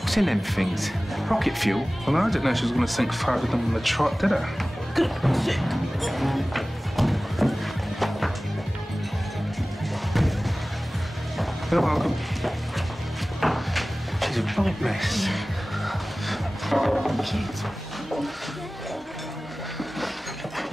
What's in them things? Rocket fuel? Well, I didn't know she was going to sink five of them in the trot, did I? You're welcome. She's a bright mess.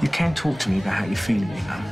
You can talk to me about how you're feeling, you know.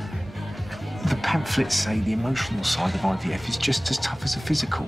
The pamphlets say the emotional side of IVF is just as tough as the physical.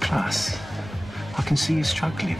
Plus, I can see you're struggling.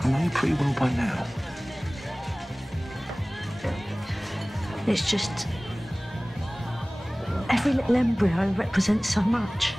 I know you pretty well by now. It's just. Every little embryo represents so much.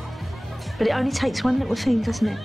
But it only takes one little thing, doesn't it?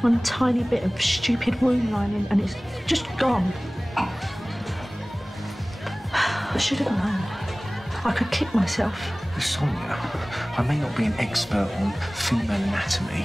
One tiny bit of stupid womb lining, and it's just gone. I should have known. I could kick myself. Sonia, I may not be an expert on female anatomy,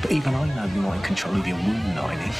but even I know you're not in control of your womb lining.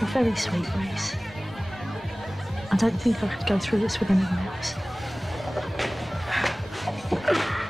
You're very sweet, Grace. I don't think I could go through this with anyone else.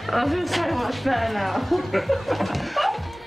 I feel so much better now.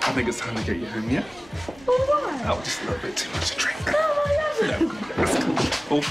I think it's time to get you home, yeah? Why? Oh, just a little bit too much to drink. No, I love it. Let's go. Oh,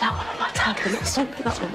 That one on my tablet. Let's don't put that one.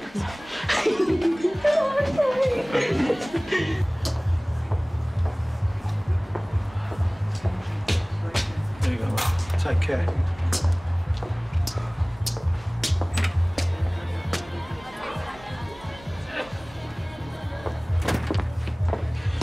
There you go. Take care.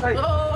Alfie! Oh.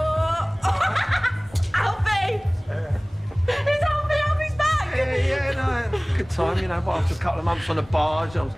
Time, you know. But after a couple of months on the barge, I was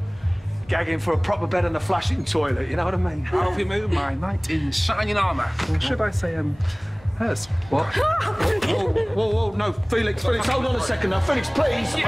gagging for a proper bed and a flashing toilet. You know what I mean? Alfie Moon, my knight in shining armour. Or should I say, um, hers? What? whoa, whoa, whoa, no, Felix, Felix, hold on a second now, Felix, please. You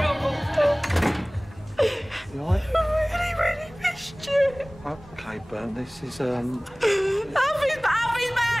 all right? I really, really missed you. Okay, Bern, this is um. Alfie's back!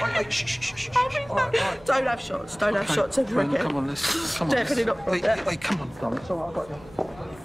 Alfie's back! Wait, wait, shh, shh, shh, shh. Alfie's All right, all right. Don't have shots, don't have shots ever again. Come on, let's come on. Definitely let's- not Wait, there. wait, come on. It's all right, I got you.